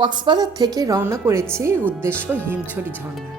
কক্সবাজার থেকে রওনা করেছি উদ্দেশ্য হিমছড়ি ঝর্ণা।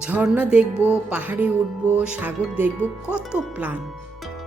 ঝর্ণা দেখব, পাহাড়ে উঠব, সাগর দেখব, কত প্ল্যান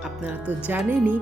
আপনারা তো জানেনই,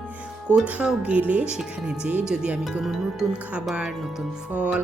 কোথাও গেলে সেখানে যেয়ে যদি আমি কোনো নতুন খাবার, নতুন ফল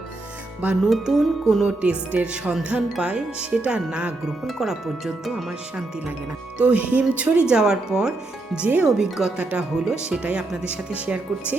বা নতুন কোনো টেস্টের সন্ধান পাই, সেটা না গ্রহণ করা পর্যন্ত আমার শান্তি লাগে না। তো হিমছড়ি যাওয়ার পর যে অভিজ্ঞতাটা হলো সেটাই আপনাদের সাথে শেয়ার করছি।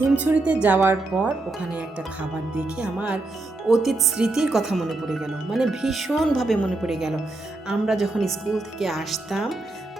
হিমছড়িতে যাওয়ার পর ওখানে একটা খাবার দেখে আমার অতীত স্মৃতির কথা মনে পড়ে গেল। মানে ভীষণভাবে মনে পড়ে গেল। আমরা যখন স্কুল থেকে আসতাম,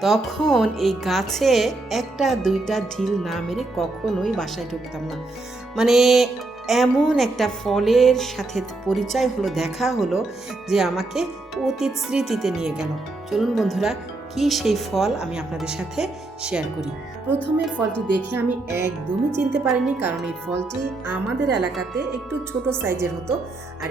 তখন এই গাছে একটা দুইটা ঢিল না মেরে কখনোই বাসায় ঢুকতাম না। মানে এমন একটা ফলের সাথে পরিচয় হলো, দেখা হলো যে আমাকে অতীত স্মৃতিতে নিয়ে গেল। চলুন বন্ধুরা কি সেই ফল আমি আপনাদের সাথে শেয়ার করি। প্রথমে ফলটি দেখে আমি একদমই চিনতে পারিনি, কারণ এই ফলটি আমাদের এলাকাতে একটু ছোট সাইজের হতো আর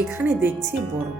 এখানে দেখছি বড়।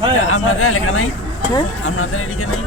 আপনাদের এলাকা নাই? হ্যাঁ? আপনাদের এদিকে নাই?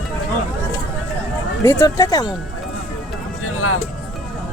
ভিতরটা কেমন?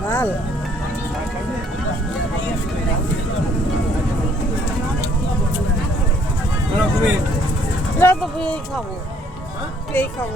লাল। খাব। এই খাব।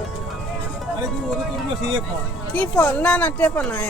কি ফল? না না টেপা নাই।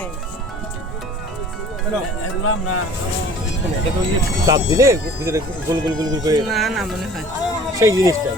চাপ দিলে ভিতরে গোল গোল গোল গোল করে না না মনে হয়। সেই জিনিসটা।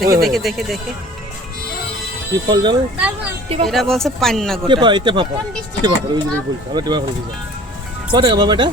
দেখে দেখে দেখে দেখে। কি ফল এটা বলছে পান্না গোটা টেপা এই টেপা ফল টেপা ফল ওই যে বলছি আমরা টেপা ফল দিই কত টাকা বাবা এটা?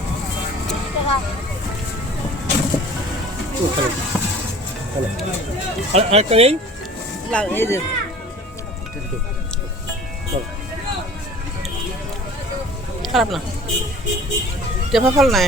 আরেকটা নেই? এই যে। খারাপ না। টেপা ফল নাই।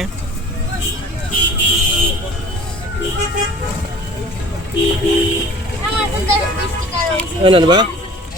না নেন বা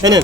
এই নেন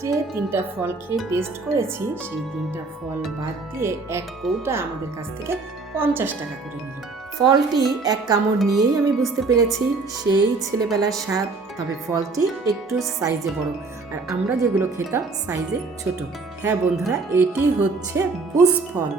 যে তিনটা ফল খেয়ে টেস্ট করেছি, সেই তিনটা ফল বাদ দিয়ে এক কৌটা আমাদের কাছ থেকে পঞ্চাশ টাকা করে নিল। ফলটি এক কামড় নিয়েই আমি বুঝতে পেরেছি, সেই ছেলেবেলার স্বাদ। তবে ফলটি একটু সাইজে বড়, আর আমরা যেগুলো খেতাম সাইজে ছোট। হ্যাঁ বন্ধুরা, এটি হচ্ছে বুস ফল।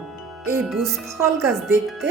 এই বুস ফল গাছ দেখতে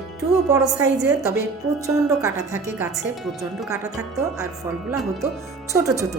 একটু বড় সাইজে তবে প্রচণ্ড কাটা থাকে গাছে, প্রচণ্ড কাটা থাকতো, আর ফলগুলো হতো ছোট ছোট।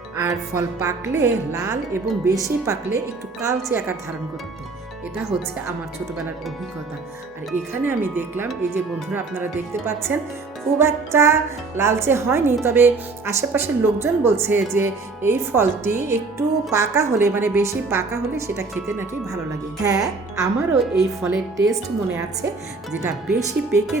আর ফল পাকলে লাল এবং বেশি পাকলে একটু কালচে আকার ধারণ করত। এটা হচ্ছে আমার ছোটবেলার অভিজ্ঞতা। আর এখানে আমি দেখলাম, এই যে বন্ধুরা আপনারা দেখতে পাচ্ছেন, খুব একটা লালচে হয়নি, তবে আশেপাশের লোকজন বলছে যে এই ফলটি একটু পাকা হলে মানে বেশি পাকা হলে সেটা খেতে নাকি ভালো লাগে। হ্যাঁ আমারও এই ফলের টেস্ট মনে আছে, যেটা বেশি পেকে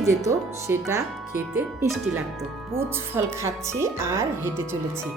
যেত, সেটা খেতে মিষ্টি লাগতো। পুচ ফল খাচ্ছি আর হেঁটে চলেছি।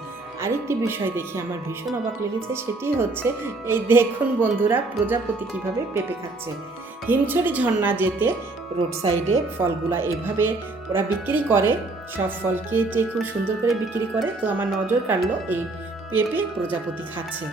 আরেকটি বিষয় দেখে আমার ভীষণ অবাক লেগেছে, সেটি হচ্ছে, এই দেখুন বন্ধুরা প্রজাপতি কীভাবে পেঁপে খাচ্ছে। হিমছড়ি ঝর্ণা যেতে রোড সাইডে ফলগুলা এভাবে ওরা বিক্রি করে, সব ফল কেটে খুব সুন্দর করে বিক্রি করে, তো আমার নজর কাটলো এই পেঁপে প্রজাপতি খাচ্ছে।